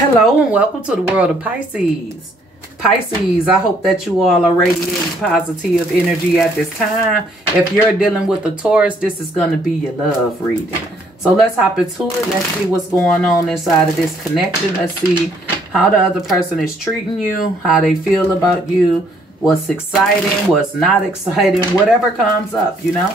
Hello and welcome to the world of Pisces. Pisces, I hope that you all are radiating positive energy at this time. If you're dealing with a Taurus, this is going to be your love reading. So let's hop into it. Let's see what's going on inside of this connection. Let's see how the other person is treating you, how they feel about you, what's exciting, what's not exciting, whatever comes up, you know.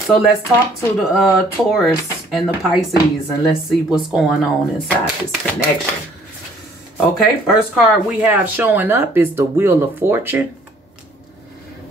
So let's talk to the uh, Taurus and the Pisces and let's see what's going on inside this connection. Okay, first card we have showing up is the Wheel of Fortune.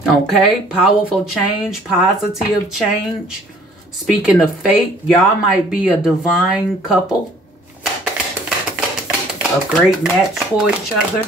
Okay, powerful change, positive change. Speaking of fate, y'all might be a divine couple. A great match for each other.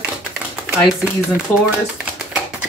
Pisces and Taurus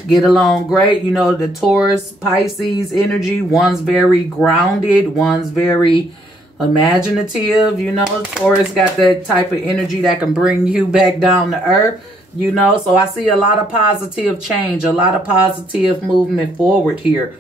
get along great. You know, the Taurus, Pisces energy, one's very grounded, one's very imaginative. You know, Taurus got that type of energy that can bring you back down to earth. You know, so I see a lot of positive change, a lot of positive movement forward here.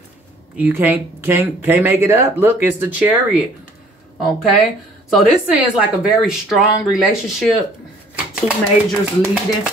You can't can't can't make it up. Look, it's the chariot. Okay. So this seems like a very strong relationship. Two majors leading.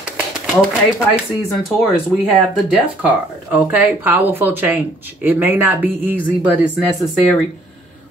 Okay, Pisces and Taurus, we have the death card. Okay, powerful change. It may not be easy, but it's necessary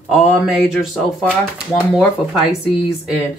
all major so far. One more for Pisces and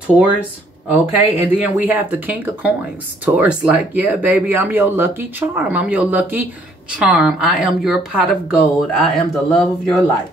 Taurus. Okay, and then we have the King of Coins. Taurus like, yeah, baby, I'm your lucky charm. I'm your lucky charm. I am your pot of gold. I am the love of your life.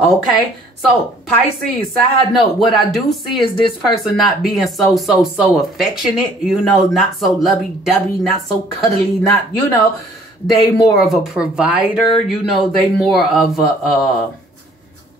Okay, so Pisces, side note, what I do see is this person not being so, so, so affectionate, you know, not so lovey-dovey, not so cuddly, not, you know, they more of a provider, you know, they more of a, uh,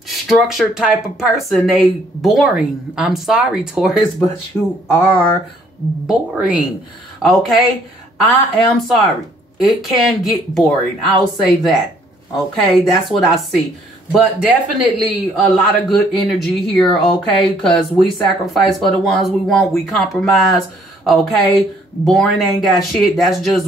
structured type of person. They boring. I'm sorry, Taurus, but you are boring. Okay? I am sorry. It can get boring. I'll say that. Okay? That's what I see. But definitely a lot of good energy here, okay? Because we sacrifice for the ones we want. We compromise, okay? Boring ain't got shit. That's just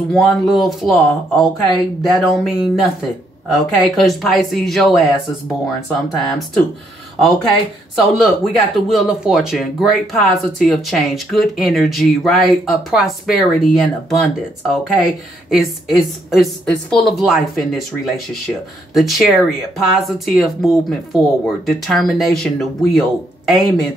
one little flaw, okay? That don't mean nothing. Okay, because Pisces, your ass is born sometimes too. Okay, so look, we got the Wheel of Fortune, great positive change, good energy, right? A prosperity and abundance. Okay, it's it's it's it's full of life in this relationship. The Chariot, positive movement forward, determination, the wheel, aiming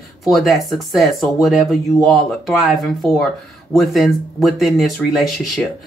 for that success or whatever you all are thriving for within within this relationship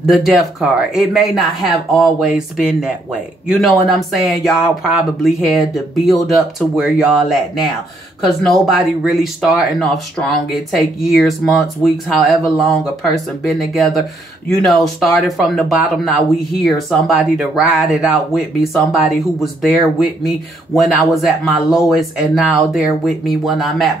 the death card. It may not have always been that way. You know what I'm saying? Y'all probably had to build up to where y'all at now. Cause nobody really starting off strong. It take years, months, weeks, however long a person been together. You know, started from the bottom. Now we here. Somebody to ride it out with me. Somebody who was there with me when I was at my lowest and now there with me when I'm at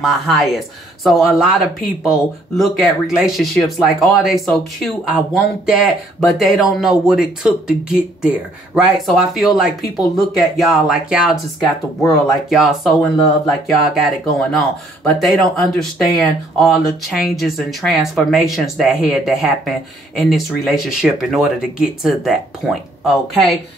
my highest. So a lot of people look at relationships like, oh, they so cute. I want that. But they don't know what it took to get there. Right. So I feel like people look at y'all like y'all just got the world, like y'all so in love, like y'all got it going on. But they don't understand all the changes and transformations that had to happen in this relationship in order to get to that point. Okay.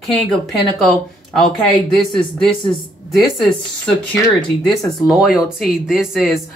King of Pentacle. Okay. This is, this is, this is security. This is loyalty. This is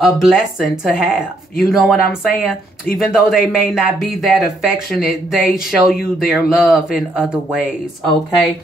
a blessing to have. You know what I'm saying? Even though they may not be that affectionate, they show you their love in other ways, okay?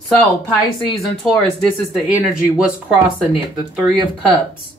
So, Pisces and Taurus, this is the energy. What's crossing it? The Three of Cups,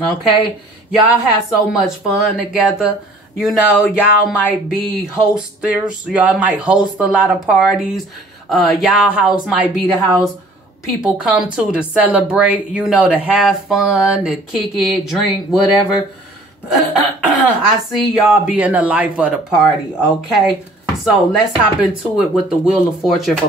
okay? Y'all have so much fun together. You know, y'all might be hosters. Y'all might host a lot of parties. Uh, y'all house might be the house people come to to celebrate, you know, to have fun, to kick it, drink, whatever. I see y'all being the life of the party, okay? So let's hop into it with the Wheel of Fortune for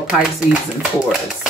Pisces and Taurus.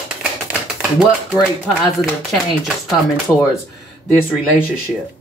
What great positive change is coming towards this relationship?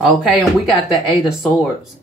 Okay, and we got the Eight of Swords.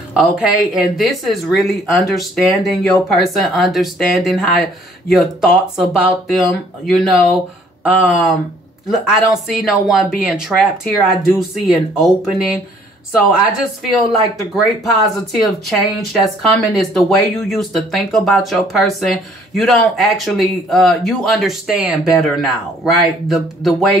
Okay, and this is really understanding your person, understanding how your thoughts about them, you know. Um, I don't see no one being trapped here. I do see an opening. So I just feel like the great positive change that's coming is the way you used to think about your person. You don't actually, uh, you understand better now, right? The, the way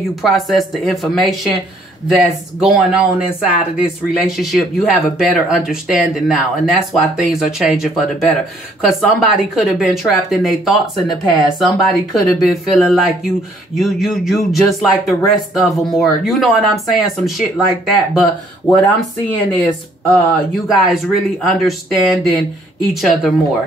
you process the information, that's going on inside of this relationship, you have a better understanding now. And that's why things are changing for the better. Because somebody could have been trapped in their thoughts in the past. Somebody could have been feeling like you, you, you, you just like the rest of them, or you know what I'm saying? Some shit like that. But what I'm seeing is, uh, you guys really understanding each other more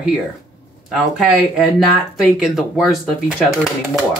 here. Okay. And not thinking the worst of each other anymore.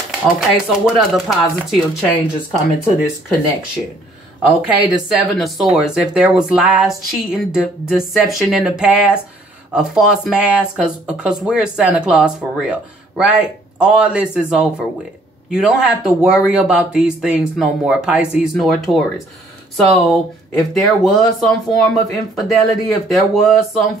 Okay, so what other positive changes coming to this connection? Okay, the seven of swords. If there was lies, cheating, de deception in the past, a false mask, because because we're Santa Claus for real, right? All this is over with. You don't have to worry about these things no more, Pisces nor Taurus. So if there was some form of infidelity, if there was some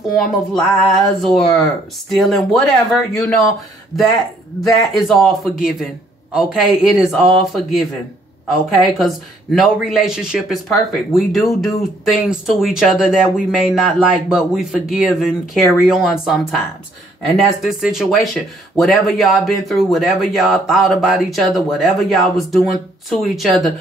form of lies or stealing, whatever, you know, that that is all forgiven. Okay, it is all forgiven. Okay, because no relationship is perfect. We do do things to each other that we may not like, but we forgive and carry on sometimes. And that's this situation. Whatever y'all been through, whatever y'all thought about each other, whatever y'all was doing to each other,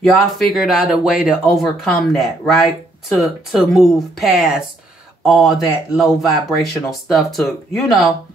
y'all figured out a way to overcome that, right? To to move past all that low vibrational stuff to, you know,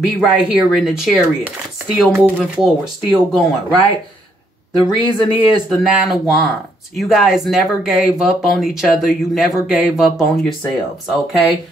be right here in the chariot, still moving forward, still going, right? The reason is the Nine of Wands. You guys never gave up on each other. You never gave up on yourselves, okay?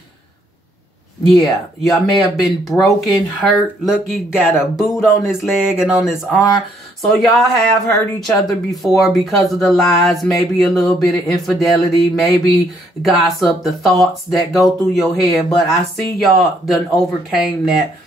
Yeah, y'all may have been broken, hurt. Look, he got a boot on his leg and on his arm. So y'all have hurt each other before because of the lies, maybe a little bit of infidelity, maybe gossip, the thoughts that go through your head. But I see y'all done overcame that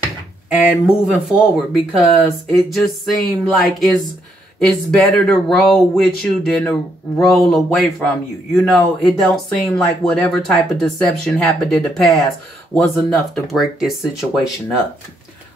and moving forward because it just seemed like it's it's better to roll with you than to roll away from you. You know, it don't seem like whatever type of deception happened in the past was enough to break this situation up.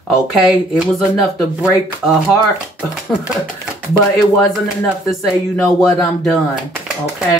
Okay, it was enough to break a heart, but it wasn't enough to say, you know what, I'm done. Okay,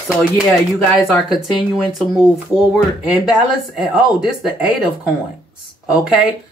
so yeah, you guys are continuing to move forward and balance. And oh, this is the eight of coins. Okay,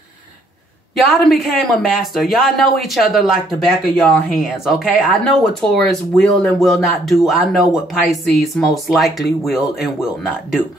Y'all done became a master. Y'all know each other like the back of y'all hands, okay? I know what Taurus will and will not do. I know what Pisces most likely will and will not do.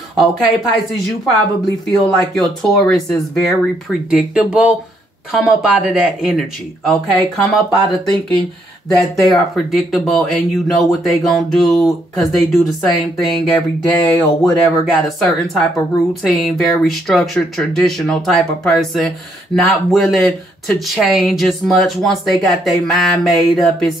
Okay, Pisces, you probably feel like your Taurus is very predictable. Come up out of that energy, okay? Come up out of thinking that they are predictable and you know what they gonna do because they do the same thing every day or whatever got a certain type of routine very structured traditional type of person not willing to change as much. Once they got their mind made up it's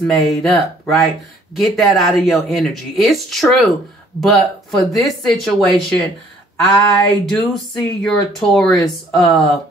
made up right? Get that out of your energy. It's true but for this situation i do see your taurus uh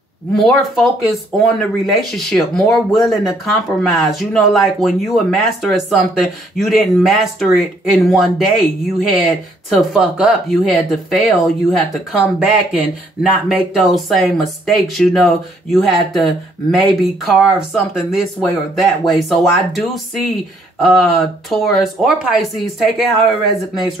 more focused on the relationship, more willing to compromise. You know, like when you a master at something, you didn't master it in one day. You had to fuck up. You had to fail. You had to come back and not make those same mistakes. You know, you had to maybe carve something this way or that way. So I do see uh Taurus or Pisces, take it how it resonates.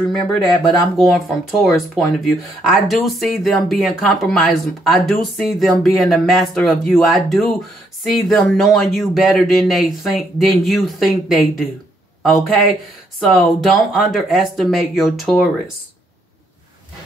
Remember that, but I'm going from Taurus point of view. I do see them being compromised. I do see them being the master of you. I do see them knowing you better than they think than you think they do. Okay? So don't underestimate your Taurus.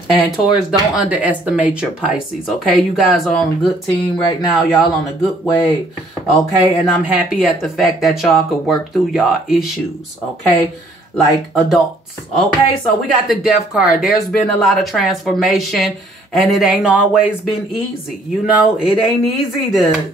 And Taurus, don't underestimate your Pisces, okay? You guys are on a good team right now. Y'all on a good way, okay? And I'm happy at the fact that y'all could work through y'all issues, okay? Like adults, okay? So we got the death card. There's been a lot of transformation and it ain't always been easy. You know, it ain't easy to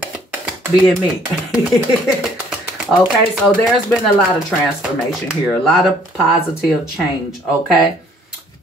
be a me. okay, so there's been a lot of transformation here. A lot of positive change, okay?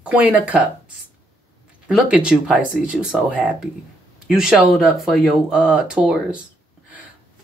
Queen of Cups. Look at you, Pisces. You so happy. You showed up for your uh Taurus.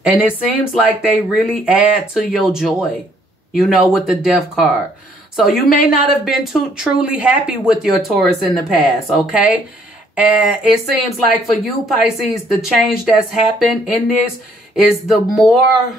And it seems like they really add to your joy, you know, with the death card. So you may not have been too truly happy with your Taurus in the past, okay? And it seems like for you, Pisces, the change that's happened in this is the more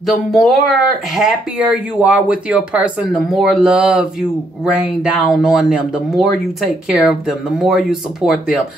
the more happier you are with your person, the more love you rain down on them, the more you take care of them, the more you support them,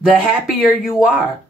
the happier you are,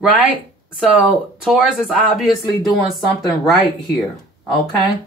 right? So Taurus is obviously doing something right here, okay?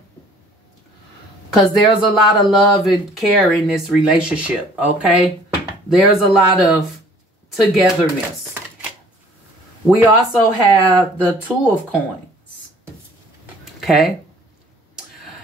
Because there's a lot of love and care in this relationship, okay? There's a lot of togetherness. We also have the Two of Coins, okay?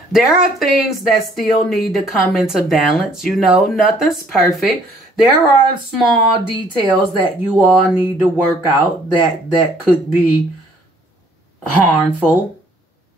There are things that still need to come into balance. You know, nothing's perfect. There are small details that you all need to work out that that could be harmful.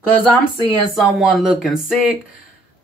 Because I'm seeing someone looking sick.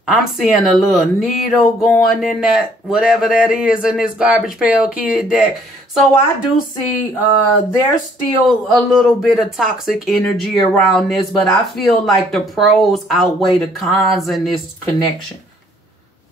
I'm seeing a little needle going in that, whatever that is in this garbage pail kid deck. So I do see uh, there's still a little bit of toxic energy around this, but I feel like the pros outweigh the cons in this connection.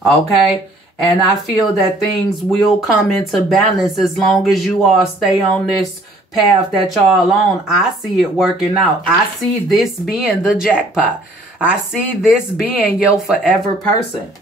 Okay? And I feel that things will come into balance as long as you all stay on this path that y'all on. I see it working out. I see this being the jackpot. I see this being your forever person,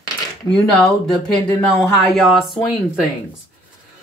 you know, depending on how y'all swing things.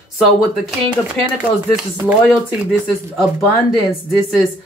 So with the King of Pentacles, this is loyalty. This is abundance. This is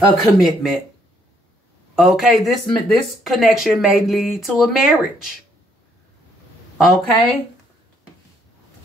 a commitment. Okay, this, this connection may lead to a marriage. Okay.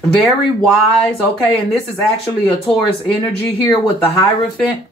Very wise. Okay. And this is actually a Taurus energy here with the Hierophant.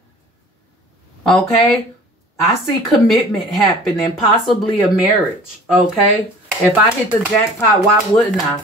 Okay. I see commitment happening, possibly a marriage, okay? If I hit the jackpot, why wouldn't I?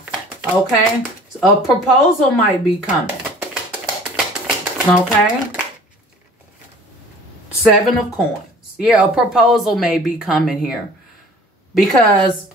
Okay? A proposal might be coming. Okay? Seven of coins. Yeah, a proposal may be coming here. Because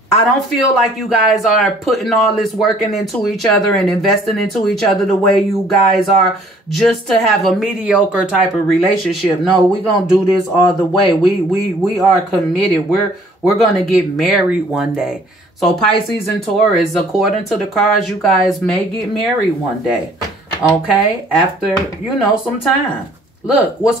I don't feel like you guys are putting all this working into each other and investing into each other the way you guys are just to have a mediocre type of relationship. No, we're going to do this all the way. We we we are committed. We're we're going to get married one day. So Pisces and Taurus, according to the cards, you guys may get married one day. Okay? After, you know, some time. Look, what's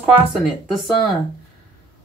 crossing it? The sun.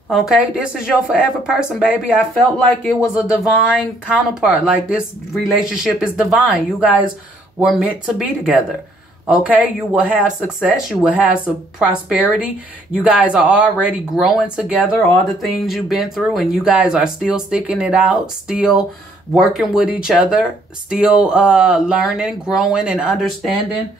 Okay, this is your forever person, baby. I felt like it was a divine counterpart. Like this relationship is divine. You guys were meant to be together. Okay, you will have success. You will have some prosperity. You guys are already growing together, all the things you've been through, and you guys are still sticking it out, still working with each other, still uh, learning, growing, and understanding.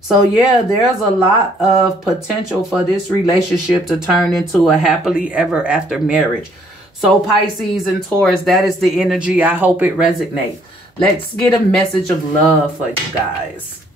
So yeah, there's a lot of potential for this relationship to turn into a happily ever after marriage. So Pisces and Taurus, that is the energy. I hope it resonates. Let's get a message of love for you guys.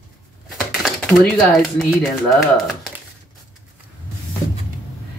What do you guys need in love?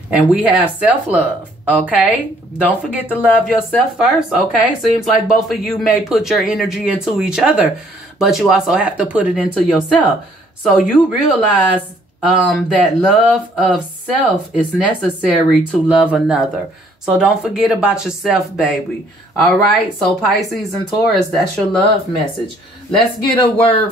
And we have self-love, okay? Don't forget to love yourself first, okay? Seems like both of you may put your energy into each other, but you also have to put it into yourself. So you realize um, that love of self is necessary to love another. So don't forget about yourself, baby. All right. So Pisces and Taurus, that's your love message. Let's get a word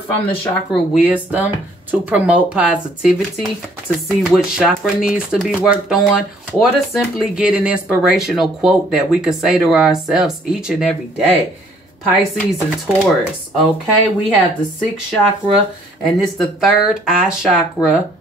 from the chakra wisdom to promote positivity, to see what chakra needs to be worked on, or to simply get an inspirational quote that we could say to ourselves each and every day. Pisces and Taurus. Okay, we have the sixth chakra and it's the third eye chakra.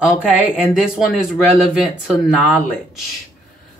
Okay, and this one is relevant to knowledge.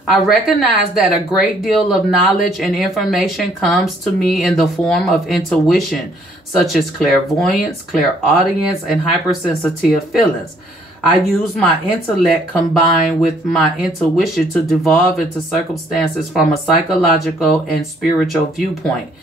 I recognize that a great deal of knowledge and information comes to me in the form of intuition, such as clairvoyance, clairaudience, and hypersensitive feelings. I use my intellect combined with my intuition to devolve into circumstances from a psychological and spiritual viewpoint.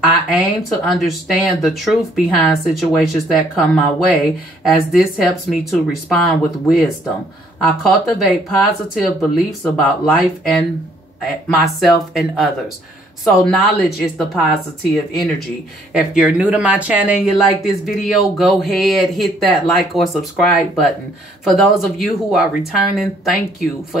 I aim to understand the truth behind situations that come my way, as this helps me to respond with wisdom. I cultivate positive beliefs about life and eh, myself and others. So knowledge is the positive energy. If you're new to my channel and you like this video, go ahead, hit that like or subscribe button. For those of you who are returning, thank you for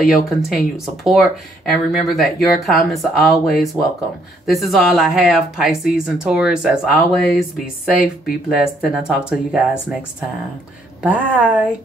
your continued support. And remember that your comments are always welcome. This is all I have, Pisces and Taurus. As always, be safe, be blessed, and I'll talk to you guys next time. Bye.